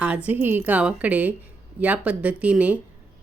आजही गावाकडे या पद्धतीने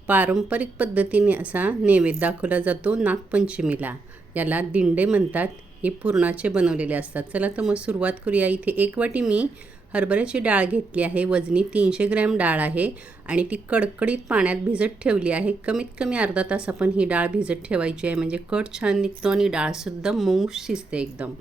पारंपरिक पद्धतीने असा नैवेद्य दाखवला जातो नागपंचमीला. याला दिंडे म्हणतात. हे पुरणाचे बनवलेले असतात. चला तर मग सुरुवात करूया. इथे एक वाटी मी हरभऱ्याची डाळ घेतली आहे. वजनी तीनशे ग्रॅम डाळ आहे आणि ती कडकडीत पाण्यात भिजत ठेवली आहे. कमीत कमी अर्धा तास आपण ही डाळ भिजत ठेवायची आहे. म्हणजे कट छान निघतो आणि डाळसुद्धा मऊ शिजते एकदम.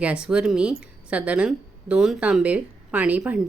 गॅसवर मी साधारण दोन तांबे पाणी भांड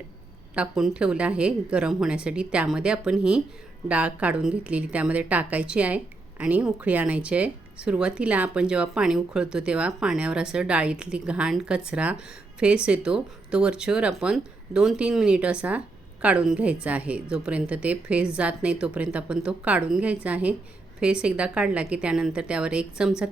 टाकून ठेवलं आहे गरम होण्यासाठी. त्यामध्ये आपण ही डाळ काढून घेतलेली त्यामध्ये टाकायची आहे आणि उकळी आणायची आहे. सुरुवातीला आपण जेव्हा पाणी उखळतो तेव्हा पाण्यावर असं डाळीतली घाण कचरा फेस येतो. तो वरच्यावर आपण दोन तीन मिनिट असा काढून घ्यायचा आहे. जोपर्यंत ते फेस जात नाही तोपर्यंत आपण तो काढून घ्यायचा आहे. फेस एकदा काढला की त्यानंतर त्यावर एक चमचा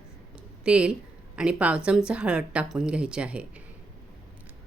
तेल आणि पाव चमचा हळद टाकून घ्यायची आहे.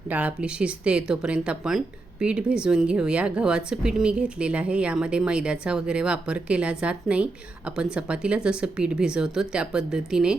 डाळ आपली शिजते तोपर्यंत आपण पीठ भिजवून घेऊया. गव्हाचं पीठ मी घेतलेलं आहे. यामध्ये मैद्याचा वगैरे वापर केला जात नाही. आपण चपातीला जसं पीठ भिजवतो त्या पद्धतीने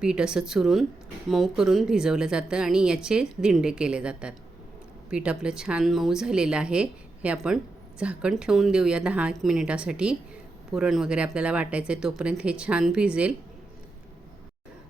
पीठ असं चुरून मऊ करून भिजवलं जातं आणि याचे दिंडे केले जातात. पीठ आपलं छान मऊ झालेलं आहे. हे आपण झाकण ठेवून देऊया दहा एक मिनिटासाठी. पुरण वगैरे आपल्याला वाटायचं आहे तोपर्यंत हे छान भिजेल.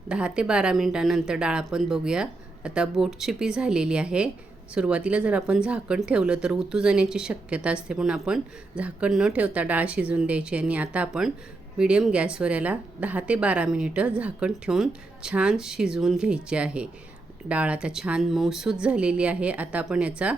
दहा ते बारा मिनिटानंतर डाळ आपण बघूया. आता बोट चिपी झालेली आहे. सुरुवातीला जर आपण झाकण ठेवलं तर उतू जाण्याची शक्यता असते म्हणून आपण झाकण न ठेवता डाळ शिजून द्यायची आणि आता आपण मिडियम गॅसवर याला दहा ते बारा मिनिटं झाकण ठेवून छान शिजवून घ्यायची आहे. डाळ आता छान मौसूद झालेली आहे. आता आपण याचा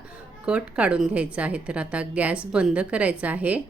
कट काढून घ्यायचा आहे. तर आता गॅस बंद करायचा आहे.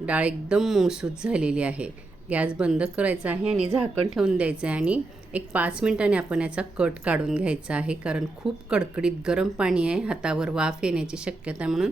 डाळ एकदम मौसूद झालेली आहे. गॅस बंद करायचा आहे आणि झाकण ठेवून द्यायचं आहे आणि एक पाच मिनटाने आपण याचा कट काढून घ्यायचा आहे कारण खूप कडकडीत गरम पाणी आहे हातावर वाफ येण्याची शक्यता म्हणून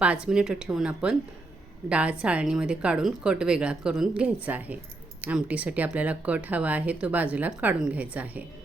पाच मिनिटं ठेवून आपण डाळ चाळणीमध्ये काढून कट वेगळा करून घ्यायचा आहे. आमटीसाठी आपल्याला कट हवा आहे तो बाजूला काढून घ्यायचा आहे.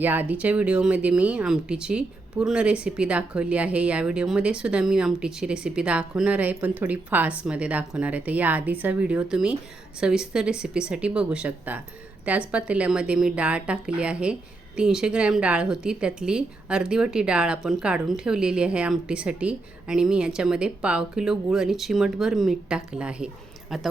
या आधीच्या व्हिडिओमध्ये मी आमटीची पूर्ण रेसिपी दाखवली आहे. या व्हिडिओमध्ये सुद्धा मी आमटीची रेसिपी दाखवणार आहे पण थोडी फास्टमध्ये दाखवणार आहे. तर या आधीचा व्हिडिओ तुम्ही सविस्तर रेसिपीसाठी बघू शकता. त्याच पातेल्यामध्ये मी डाळ टाकली आहे. तीनशे ग्रॅम डाळ होती. त्यातली अर्धीवटी डाळ आपण काढून ठेवलेली आहे आमटीसाठी. आणि मी याच्यामध्ये पाव किलो गूळ आणि चिमटभर मीठ टाकलं आहे. आता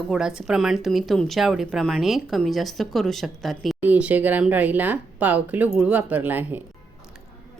गोडाचं प्रमाण तुम्ही तुमच्या आवडीप्रमाणे कमी जास्त करू शकता. ती तीनशे ग्रॅम डाळीला पाव किलो गूळ वापरला आहे.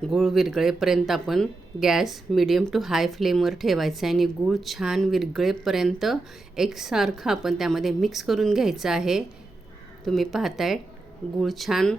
गूळ विरगळेपर्यंत आपण गॅस मिडियम टू हाय फ्लेमवर ठेवायचा आहे आणि गूळ छान विरगळेपर्यंत एकसारखं आपण त्यामध्ये मिक्स करून घ्यायचं आहे. तुम्ही पाहताय गूळ छान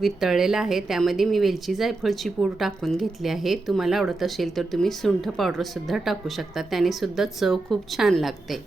वितळलेला आहे. त्यामध्ये मी वेलची जायफळची पूड टाकून घेतली आहे. तुम्हाला आवडत असेल तर तुम्ही सुंठ पावडरसुद्धा टाकू शकता. त्याने सुद्धा चव खूप छान लागते.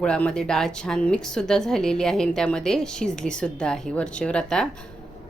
गुळामध्ये डाळ छान मिक्ससुद्धा झालेली आहे आणि त्यामध्ये शिजलीसुद्धा आहे. वरचेवर आता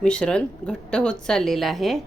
मिश्रण घट्ट होत चाललेलं आहे.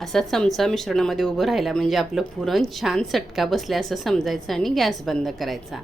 असा चमचा मिश्रणामध्ये उभं राहिला म्हणजे आपलं पुरण छान चटका बसल्या असं समजायचं आणि गॅस बंद करायचा.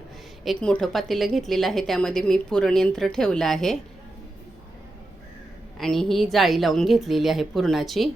एक मोठं पातेलं घेतलेलं आहे त्यामध्ये मी पुरणयंत्र ठेवलं आहे. आणि ही जाळी लावून घेतलेली आहे पुरणाची.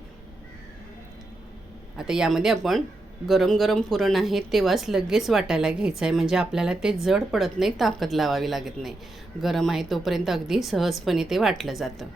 आता यामध्ये आपण गरम गरम पुरण आहे तेव्हाच लगेच वाटायला घ्यायचं आहे म्हणजे आपल्याला ते जड पडत नाही ताकद लावावी लागत नाही. गरम आहे तोपर्यंत अगदी सहजपणे ते वाटलं जातं.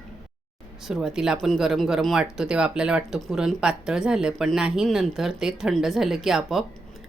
सुरुवातीला आपण गरम गरम वाटतो तेव्हा आपल्याला वाटतं पुरण पातळ झालं पण नाही नंतर ते थंड झालं की आपोआप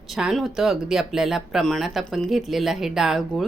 छान होतं. अगदी आपल्याला प्रमाणात आपण घेतलेलं आहे डाळ गूळ.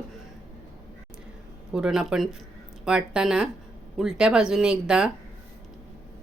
पुरण आपण वाटताना उलट्या बाजूने एकदा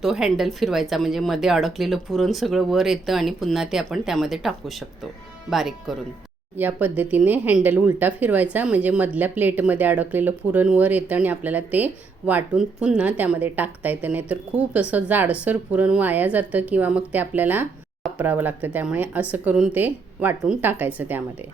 तो हँडल फिरवायचा. म्हणजे मध्ये अडकलेलं पुरण सगळं वर येतं आणि पुन्हा ते आपण त्यामध्ये टाकू शकतो बारीक करून. या पद्धतीने हँडल उलटा फिरवायचा. म्हणजे मधल्या प्लेटमध्ये अडकलेलं पुरण वर येतं आणि आपल्याला ते वाटून पुन्हा त्यामध्ये टाकता येतं. नाही तर खूप असं जाडसर पुरण वाया जातं किंवा मग ते आपल्याला वापरावं लागतं. त्यामुळे असं करून ते वाटून टाकायचं त्यामध्ये.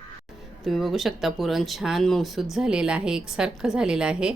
तुम्ही बघू शकता पुरण छान मौसूद झालेलं आहे एकसारखं झालेलं आहे.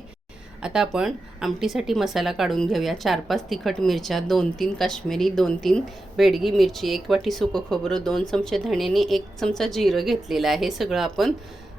आता आपण आमटीसाठी मसाला काढून घेऊया. चार पाच तिखट मिरच्या दोन तीन काश्मीरी दोन तीन बेडगी मिरची एक वाटी सुकं खोबरं दोन चमचे धण्याने एक चमचा जिरं घेतलेलं आहे. हे सगळं आपण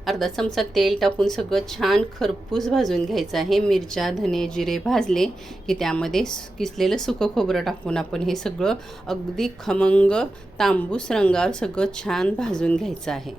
अर्धा चमचा तेल टाकून सगळं छान खरपूस भाजून घ्यायचं आहे. मिरच्या धने जिरे भाजले की त्यामध्ये किसलेलं सुकं खोबरं टाकून आपण हे सगळं अगदी खमंग तांबूस रंगावर सगळं छान भाजून घ्यायचं आहे.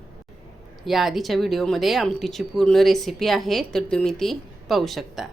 या आधीच्या व्हिडिओमध्ये आमटीची पूर्ण रेसिपी आहे. तर तुम्ही ती पाहू शकता.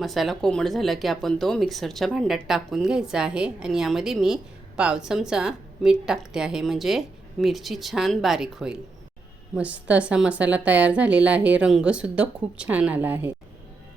मसाला कोमट झाला की आपण तो मिक्सरच्या भांड्यात टाकून घ्यायचा आहे आणि यामध्ये मी पाव चमचा मीठ टाकते आहे म्हणजे मिरची छान बारीक होईल. मस्त असा मसाला तयार झालेला आहे रंगसुद्धा खूप छान आला आहे.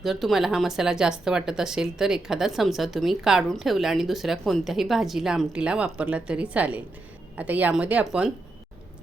जर तुम्हाला हा मसाला जास्त वाटत असेल तर एखादा चमचा तुम्ही काढून ठेवला आणि दुसऱ्या कोणत्याही भाजीला आमटीला वापरला तरी चालेल. आता यामध्ये आपण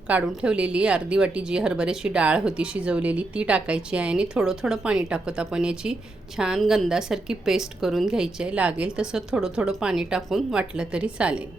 काढून ठेवलेली अर्धी वाटी जी हरभऱ्याची डाळ होती शिजवलेली ती टाकायची आहे आणि थोडं थोडं पाणी टाकत आपण याची छान गंधासारखी पेस्ट करून घ्यायची आहे. लागेल तसं थोडं थोडं पाणी टाकून वाटलं तरी चालेल.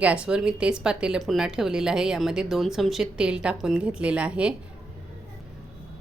गॅसवर मी तेच पातेलं पुन्हा ठेवलेलं आहे. यामध्ये दोन चमचे तेल टाकून घेतलेलं आहे.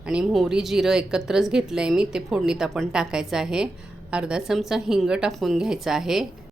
आणि मोहरी जिरं एकत्रच घेतलं आहे मी. ते फोडणीत आपण टाकायचं आहे. अर्धा चमचा हिंग टाकून घ्यायचा आहे.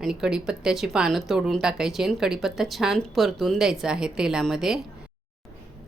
आणि कढीपत्त्याची पानं तोडून टाकायची आणि कढीपत्ता छान परतून द्यायचा आहे तेलामध्ये.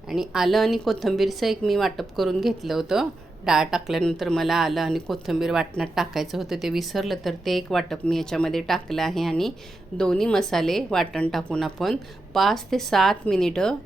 आणि आलं आणि कोथिंबीरचं एक मी वाटप करून घेतलं होतं. डाळ टाकल्यानंतर मला आलं आणि कोथिंबीर वाटणात टाकायचं होतं ते विसरलं तर ते एक वाटप मी याच्यामध्ये टाकलं आहे आणि दोन्ही मसाले वाटण टाकून आपण पाच ते सात मिनिटं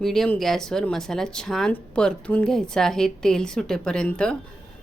मीडियम गॅसवर मसाला छान परतून घ्यायचा आहे तेल सुटेपर्यंत.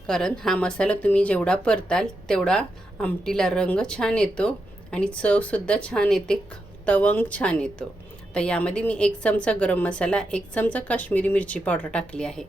कारण हा मसाला तुम्ही जेवढा परताल तेवढा आमटीला रंग छान येतो. आणि चवसुद्धा छान येते तवंग छान येतो. तर यामध्ये मी एक चमचा गरम मसाला एक चमचा काश्मीरी मिरची पावडर टाकली आहे.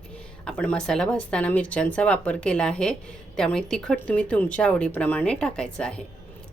आपण मसाला भाजताना मिरच्यांचा वापर केला आहे. त्यामुळे तिखट तुम्ही तुमच्या आवडीप्रमाणे टाकायचं आहे.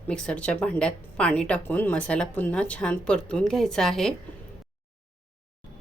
मिक्सरच्या भांड्यात पाणी टाकून मसाला पुन्हा छान परतून घ्यायचा आहे.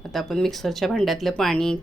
आता आपण मिक्सरच्या भांड्यातलं पाणी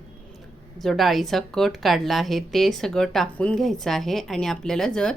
जो डाळीचा कट काढला आहे ते सगळं टाकून घ्यायचं आहे. आणि आपल्याला जर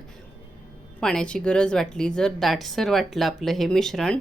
पाण्याची गरज वाटली जर दाटसर वाटलं आपलं हे मिश्रण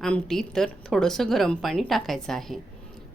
आमटी तर थोडंसं गरम पाणी टाकायचं आहे.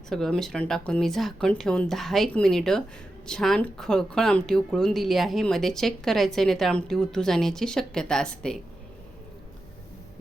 सगळं मिश्रण टाकून मी झाकण ठेवून दहा एक मिनिटं छान खळखळ आमटी उकळून दिली आहे. मध्ये चेक करायचं आहे नाही तर आमटी उतू जाण्याची शक्यता असते.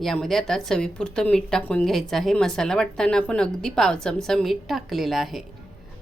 यामध्ये आता चवीपुरतं मीठ टाकून घ्यायचं आहे. मसाला वाटताना आपण अगदी पाव चमचा मीठ टाकलेला आहे.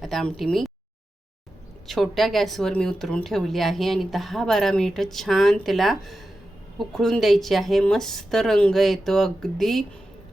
आता आमटी मी छोट्या गॅसवर मी उतरून ठेवली आहे आणि दहा बारा मिनिटं छान त्याला उकळून द्यायची आहे. मस्त रंग येतो अगदी.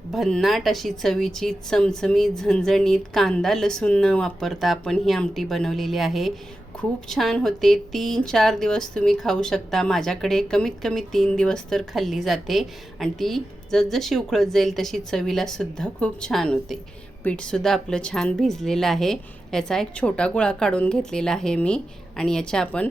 भन्नाट अशी चवीची चमचमीत झणझणीत कांदा लसूण न वापरता आपण ही आमटी बनवलेली आहे. खूप छान होते. तीन चार दिवस तुम्ही खाऊ शकता. माझ्याकडे कमीत कमी तीन दिवस तर खाल्ली जाते आणि ती जसजशी उकळत जाईल तशी चवीला सुद्धा खूप छान होते. पीठसुद्धा आपलं छान भिजलेलं आहे. याचा एक छोटा गोळा काढून घेतलेला आहे मी आणि याच्या आपण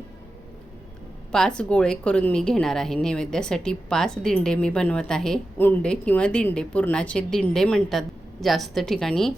पाच गोळे करून मी घेणार आहे. नैवेद्यासाठी पाच दिंडे मी बनवत आहे. उंडे किंवा दिंडे पुरणाचे दिंडे म्हणतात जास्त ठिकाणी.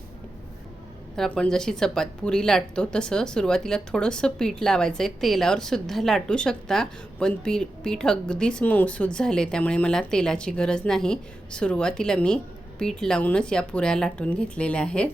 तर आपण जशी चपात पुरी लाटतो तसं सुरुवातीला थोडंसं पीठ लावायचं आहे तेलावर सुद्धा लाटू शकता पण पी पीठ अगदीच मौसूद झाले त्यामुळे मला तेलाची गरज नाही. सुरुवातीला मी पीठ लावूनच या पुऱ्या लाटून घेतलेल्या आहेत.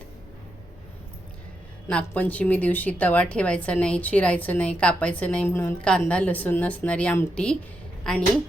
नागपंचमी दिवशी तवा ठेवायचा नाही चिरायचं नाही कापायचं नाही म्हणून कांदा लसूण नसणारी आमटी आणि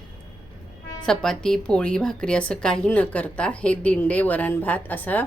चपाती पोळी भाकरी असं काही न करता हे दिंडे वरण भात असा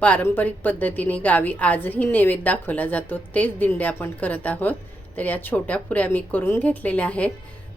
पारंपरिक पद्धतीने गावी आजही नैवेद्य दाखवला जातो. तेच दिंडे आपण करत आहोत. तर या छोट्या पुऱ्या मी करून घेतलेल्या आहेत.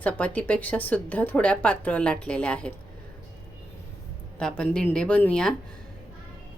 चपातीपेक्षा सुद्धा थोड्या पातळ लाटलेल्या आहेत. तर आपण दिंडे बनवूया.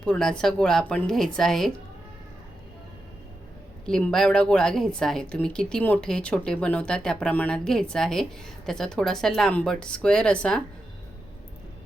पुरणाचा गोळा आपण घ्यायचा आहे. लिंबा एवढा गोळा घ्यायचा आहे. तुम्ही किती मोठे छोटे बनवता त्या प्रमाणात घ्यायचा आहे. त्याचा थोडासा लांबट स्क्वेअर असा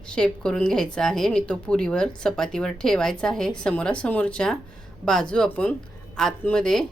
शेप करून घ्यायचा आहे आणि तो पुरीवर चपातीवर ठेवायचा आहे. समोरासमोरच्या बाजू आपण आतमध्ये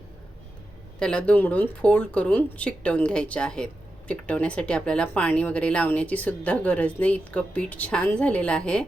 त्याला दुमडून फोल्ड करून चिकटवून घ्यायच्या आहेत. चिकटवण्यासाठी आपल्याला पाणी वगैरे लावण्याची सुद्धा गरज नाही. इतकं पीठ छान झालेलं आहे.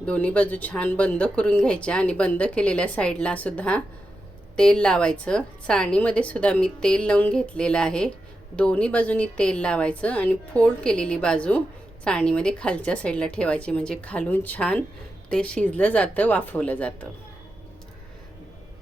दोन्ही बाजू छान बंद करून घ्यायच्या आणि बंद केलेल्या साईडला सुद्धा तेल लावायचं. चाळणीमध्ये सुद्धा मी तेल लावून घेतलेलं आहे. दोन्ही बाजूनी तेल लावायचं आणि फोल्ड केलेली बाजू चाळणीमध्ये खालच्या साईडला ठेवायची. म्हणजे खालून छान ते शिजलं जातं वाफवलं जातं.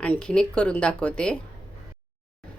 आणखीन एक करून दाखवते.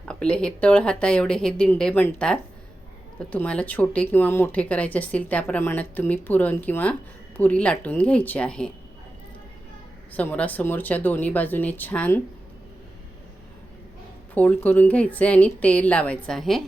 आपले हे तळ हाता एवढे हे दिंडे बनतात. तर तुम्हाला छोटे किंवा मोठे करायचे असतील त्या प्रमाणात तुम्ही पुरण किंवा पुरी लाटून घ्यायची आहे. समोरासमोरच्या दोन्ही बाजूने छान फोल्ड करून घ्यायचं आहे आणि तेल लावायचं आहे.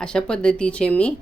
अशा पद्धतीचे मी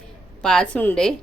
पाच उंडे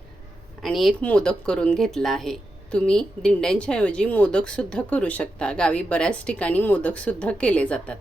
आणि एक मोदक करून घेतला आहे. तुम्ही दिंड्यांच्या ऐवजी मोदकसुद्धा करू शकता. गावी बऱ्याच ठिकाणी मोदकसुद्धा केले जातात.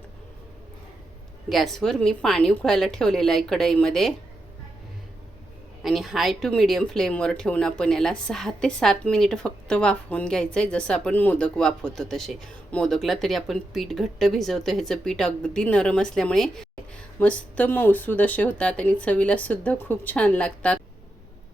गॅसवर मी पाणी उकळायला ठेवलेलं आहे कढईमध्ये. आणि हाय टू मिडियम फ्लेमवर ठेवून आपण याला सहा ते सात मिनिट फक्त वाफवून घ्यायचं आहे जसं आपण मोदक वाफवतो तसे. मोदकला तरी आपण पीठ घट्ट भिजवतो. ह्याचं पीठ अगदी नरम असल्यामुळे मस्त मौसूद असे होतात आणि चवीला सुद्धा खूप छान लागतात.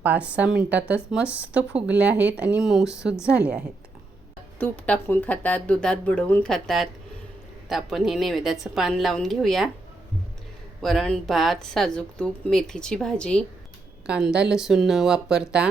पाच सहा मिनटातच मस्त फुगले आहेत आणि मौसूद झाले आहेत. तूप टाकून खातात दुधात बुडवून खातात. तर आपण हे नैवेद्याचं पान लावून घेऊया. वरण भात साजूक तूप मेथीची भाजी. कांदा लसूण न वापरता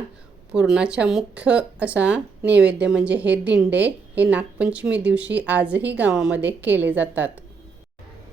पुरणाच्या मुख्य असा नैवेद्य म्हणजे हे दिंडे हे नागपंचमी दिवशी आजही गावामध्ये केले जातात.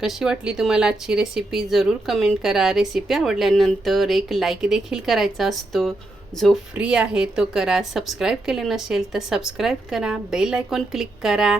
कशी वाटली तुम्हाला आजची रेसिपी जरूर कमेंट करा. रेसिपी आवडल्यानंतर एक लाईक देखील करायचा असतो. जो फ्री आहे तो करा. सबस्क्राईब केले नसेल तर सबस्क्राईब करा. बेल आयकॉन क्लिक करा.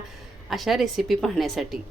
अशा रेसिपी पाहण्यासाठी.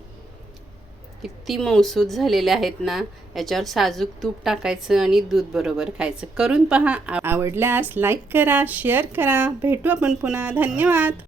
किती मौसूद झालेले आहेत ना याच्यावर साजूक तूप टाकायचं आणि दूध बरोबर खायचं. करून पहा. आवडल्यास लाईक करा शेअर करा. भेटू आपण पुन्हा. धन्यवाद.